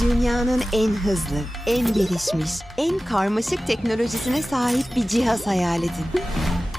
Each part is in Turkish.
Dünyanın en hızlı, en gelişmiş, en karmaşık teknolojisine sahip bir cihaz hayal edin.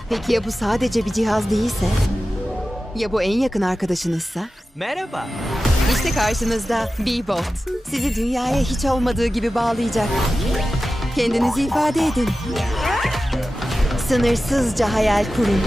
Peki ya bu sadece bir cihaz değilse? Ya bu en yakın arkadaşınızsa? Merhaba. İşte karşınızda Bebot. Sizi dünyaya hiç olmadığı gibi bağlayacak. Kendinizi ifade edin. Sınırsızca hayal kurun.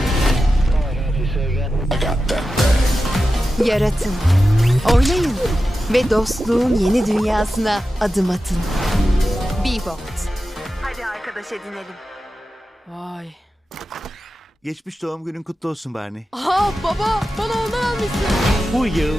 Yaratın. Oynayın. Ve dostluğun yeni dünyasına adım atın. Bebot. Hadi arkadaş edinelim. Vay. Geçmiş doğum günün kutlu olsun Barney. Aha baba bana ondan almışsın. Bu yıl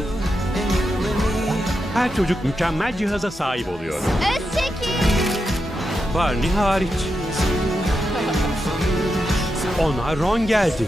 her çocuk mükemmel cihaza sahip oluyor. Barney hariç. Ona Ron geldi.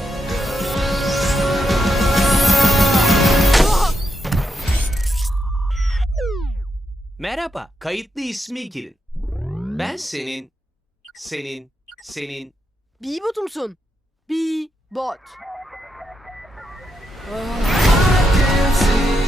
Merhaba. Kayıtlı ismi girin. Ben senin, senin, senin. Bebotumsun. Bebot.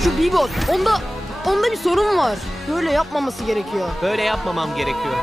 Şu Bebot. Onda onda bir sorun var. Böyle yapmaması gerekiyor. Böyle yapmamam gerekiyor.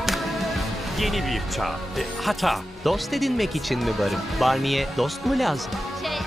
Yeni bir çağ. E, hata. Dost edinmek için mi varım? Barney'e dost mu lazım? Şey, e,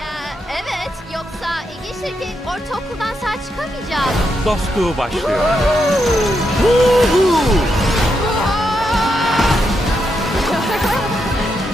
evet. Yoksa ilginç ki ortaokuldan sağ çıkamayacağız. Dostluğu başlıyor.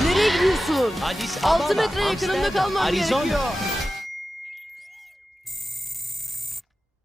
Nereye gidiyorsun? Addis 6 Ababa, metre yakınında Amsterdam, kalmam Arizona. gerekiyor.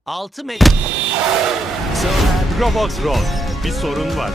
6 metre. Robot Ron. Bir sorun var.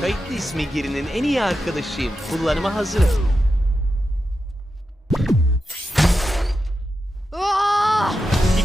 Kayıtlı ismi girinin en iyi arkadaşıyım. Kullanıma hazırım.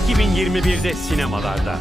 2021'de sinemalarda.